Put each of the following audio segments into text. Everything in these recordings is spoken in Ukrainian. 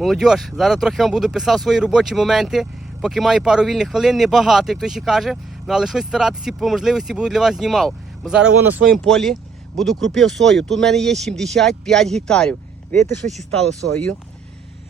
Молодьож, зараз трохи вам буду писав свої робочі моменти, поки маю пару вільних хвилин, не багато, як то ще каже. Ну але щось старатися по можливості буду для вас знімав. Бо зараз воно на своєму полі буду крупив сою. Тут в мене є 75 гектарів. Видите, що ще стало соєю?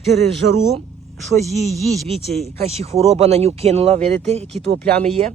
Через жару щось її їсть, дивіться, якась ще хвороба на ню кинула, видите, які то плями є.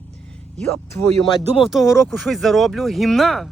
Йоп твою мать, думав того року щось зароблю. Гімна.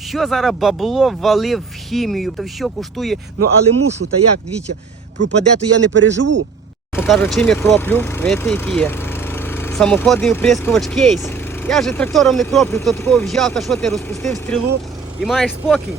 Що зараз бабло валив в хімію, та що коштує, ну але мушу, та як, дивіться, пропаде, то я не переживу. Покажу, чим я кроплю, видите, які є. Самоходний оприскувач кейс. Я же трактором не кроплю, то такого взяв, та що ти розпустив стрілу і маєш спокій.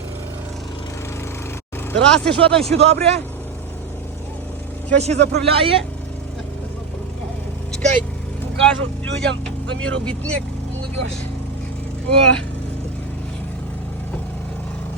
Тараси, що там, все добре? Що ще заправляє? Чекай, покажу людям на мій робітник, молодіж. О!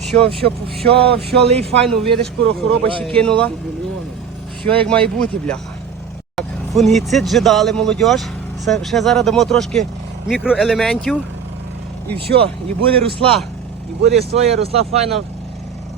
Що, що, що, що лей файно, видиш, куро хвороба ще кинула. Що як має бути, бляха. Фунгіцид вже дали, молодіж. Ще- зараз дамо трошки мікроелементів. І все, і буде росла. І буде своя росла файна.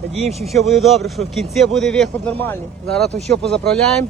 Надіємося, що все буде добре, що в кінці буде виход нормальний. Зараз то все позаправляємо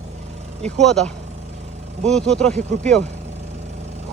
і хода. Буду тут трохи крупів.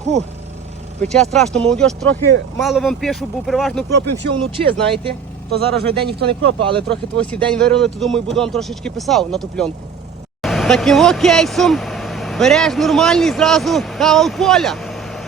Ху. Пече страшно, молодіж, трохи мало вам пишу, бо переважно кропимо все вночі, знаєте. То зараз вже день ніхто не кропить, але трохи того день вирили, то думаю, буду вам трошечки писав на ту пленку. Таким о кейсом береш нормальний зразу кавал поля.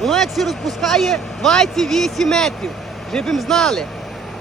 Воно як всі розпускає 28 метрів. Щоб ви знали.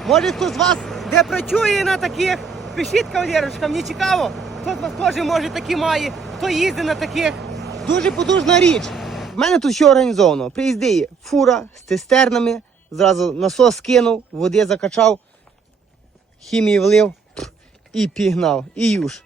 Може хто з вас де працює на таких, пишіть кавалерочка, мені цікаво. Хто з вас теж може такі має, хто їздить на таких. Дуже потужна річ. В мене тут що організовано? Приїздить фура з цистернами, зразу насос скинув, води закачав, хімії влив і пігнав, і юж.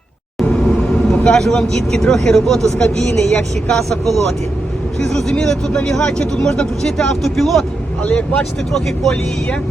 Покажу вам, дітки, трохи роботу з кабіни, як ще колоти. Чи зрозуміли, тут навігація, тут можна включити автопілот, але як бачите, трохи колії є,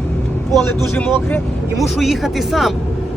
поле дуже мокре і мушу їхати сам.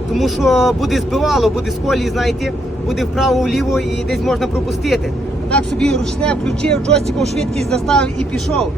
Тому що буде збивало, буде з колії, знаєте, буде вправо-вліво і десь можна пропустити. Так собі ручне включив, джойстиком швидкість заставив і пішов.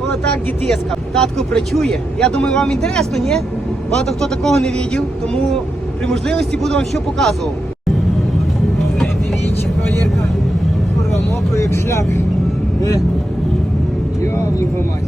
Отак дітеска. Татко працює. Я думаю, вам інтересно, ні? Багато хто такого не бачив, тому при можливості буду вам що показував. Дивіться, кавалерка. Курва, мокро, як шлях. Е. Йо, його мать.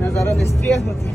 Я зараз не стрігнути.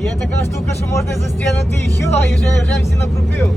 Є така штука, що можна застрягнути і що, і вже, вже всі накрупив.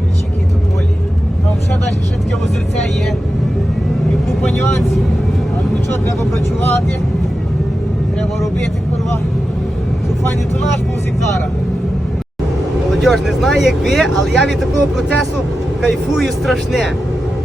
Дивіться, то полі. Там ще далі ще таке озерце є. І купа нюансів. Але нічого, треба працювати. Треба робити, курва. Щоб файний тонаж був з гектара. Молодіж, не знаю як ви, але я від такого процесу кайфую страшне.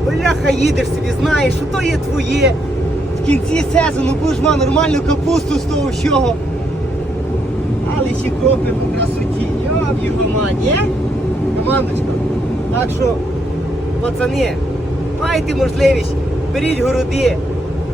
Бляха, їдеш собі, знаєш, що то є твоє. В кінці сезону будеш мати нормальну капусту з того всього. Але ще кропи по красоті. Йоб його мать, є? Командочка. Так що, пацани, майте можливість, беріть городи,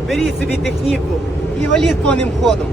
беріть собі техніку і валіть повним ходом.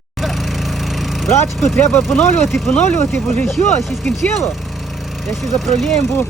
Братчику, треба поновлювати, поновлювати, бо вже що, ще скінчило. Я ще заправляємо, бо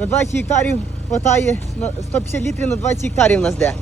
на 20 гектарів хватає, 150 літрів на 20 гектарів нас де.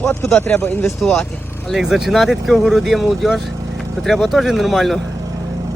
От куди треба інвестувати. Але як починати таке городи, молодіж, то треба теж нормально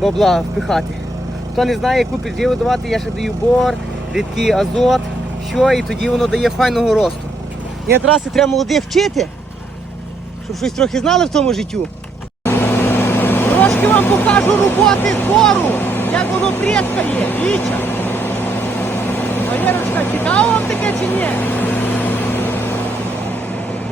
бабла впихати. Хто не знає, яку підживу давати, я ще даю бор, рідкий азот, що, і тоді воно дає файного росту. Ні, траси треба молодих вчити, щоб щось трохи знали в тому життю. Трошки вам покажу роботи збору, як воно прескає, віча. Валерочка, цікаво вам таке чи ні?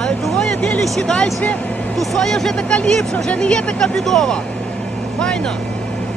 Але того я далі, то соя вже така ліпша, вже не є така бідова. Файна.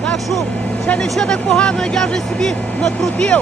Так що ще не все так погано, як я вже собі накрутив.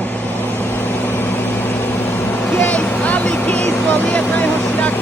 Кейс, але кейс валив на його шлях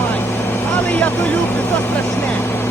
мать. Але я то люблю, то страшне.